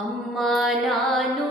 ಅಮ್ಮ ನಾನು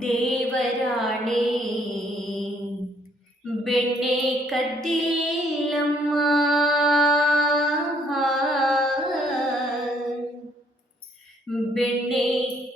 ದೇವರಾಣೆ ಬೆಣ್ಣೆ ಕದ್ದಿಲ್ಲಮ್ಮ ಬೆಣ್ಣೆ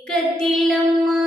ಕದ್ದಿಲ್ಲಮ್ಮ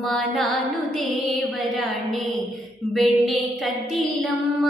ಅಮ್ಮ ನಾನು ದೇವರಾಣೆ ಬೆಣ್ಣೆ ಕದ್ದಿಲ್ಲಮ್ಮ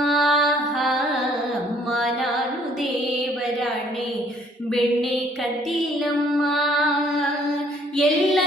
ಅಮ್ಮ ನಾನು ದೇವರಾಣೆ ಬೆಣ್ಣೆ ಕದ್ದಿಲ್ಲಮ್ಮ ಎಲ್ಲ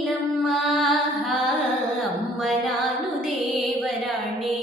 ಕದ್ದಿಲ್ಲಮ್ಮ ಅಮ್ಮ, ನಾನು ದೇವರಾಣೆ.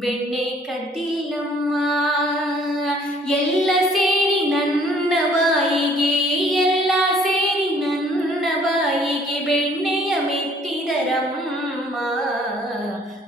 ಬೆಣ್ಣೆ ಕದ್ದಿಲ್ಲಮ್ಮ, ಎಲ್ಲ ಸೇರಿ ನನ್ನ ಬಾಯಿಗೆ, ಎಲ್ಲ ಸೇರಿ ನನ್ನ ಬಾಯಿಗೆ ಬೆಣ್ಣೆಯ ಮೆತ್ತಿದರಮ್ಮ.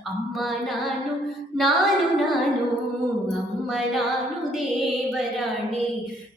ಅಮ್ಮ, ನಾನು ನಾನು ನಾನು, ಅಮ್ಮ, ನಾನು ದೇವರಾಣೆ.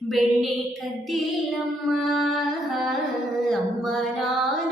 ಬೆಣ್ಣೆ ಕದ್ದಿಲ್ಲಮ್ಮ ಅಮ್ಮ, ನಾನು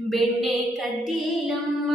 ಬೆಣ್ಣೆ ಕದ್ದಿಲ್ಲಮ್ಮ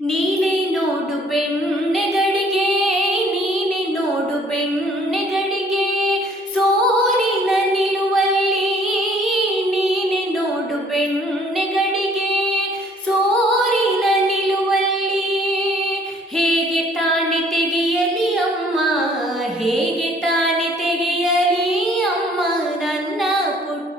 ನೀನೇ ನೋಡು ಬೆಣ್ಣೆಗಳಿಗೆ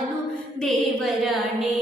ನಾನು ದೇವರಾಣೆ,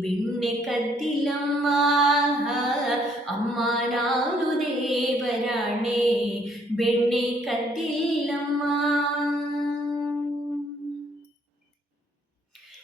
ಬೆಣ್ಣೆ ಕದ್ದಿಲಮ್ಮ ಅಮ್ಮ ನಾನು ದೇವರಾಣೆ, ಬೆಣ್ಣೆ ಕದ್ದಿಲ್ಲಮ್ಮ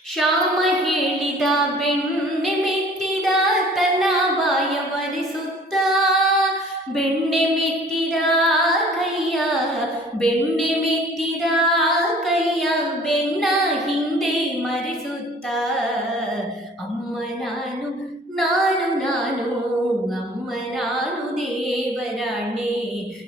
ಶ್ಯಾಮ ಹೇಳಿದ, ಬೆಣ್ಣೆ ಮೆತ್ತಿದ, ತನ್ನ ಬಾಯ ಬರಿಸುತ್ತ ಬೆಣ್ಣೆ ಮೆತ್ತಿದ ಕೈಯ, ಬೆಣ್ಣೆ ನಾನು ನಾನು ನಾನು ಅಮ್ಮ ನಾನು ದೇವರಾಣೆ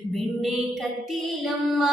ಬೆಣ್ಣೆ ಕತ್ತಿಲಮ್ಮ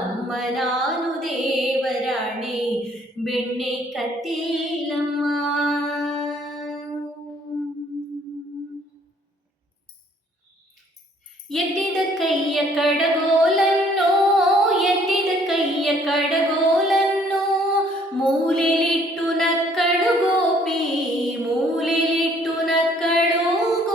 ಅಮ್ಮ ನಾನು ದೇವರಾಣೆ ಬೆಣ್ಣೆ ಕತ್ತಿಲಮ್ಮ ಎತ್ತಿದ ಕೈಯ ಕಡಗೋಲನ್ನು ಎತ್ತಿದ ಕೈಯ ಕಡಗೋಲನ್ನು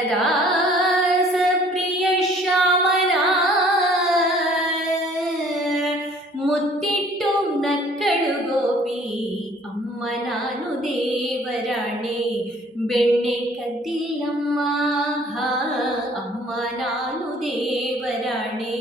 ಸೂರದಾಸ ಪ್ರಿಯ ಶ್ಯಾಮನ ಮುತ್ತಿಟ್ಟು ನಕ್ಕಳು ಗೋಪಿ ಅಮ್ಮ ನಾನು ದೇವರಾಣೆ ಬೆಣ್ಣೆ ಕದ್ದಿಲ್ಲಮ್ಮ ಅಮ್ಮ ನಾನು ದೇವರಾಣೆ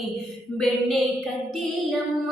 ಬೆಣ್ಣೆ ಕದ್ದಿಲ್ಲಮ್ಮ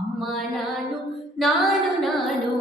ಅಮ್ಮ ನಾನು ನಾನು ನಾನು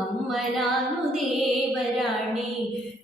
ಅಮ್ಮ ನಾನು ದೇವರಾಣೆ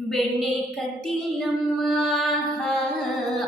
ಬೆಣ್ಣೆ ಕದ್ದಿಲ್ಲಮ್ಮ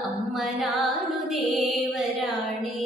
ಅಮ್ಮ ನಾನು ದೇವರಾಣೆ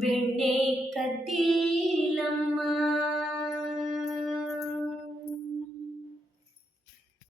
ಬೆಣ್ಣೆ ಕದ್ದಿಲ್ಲ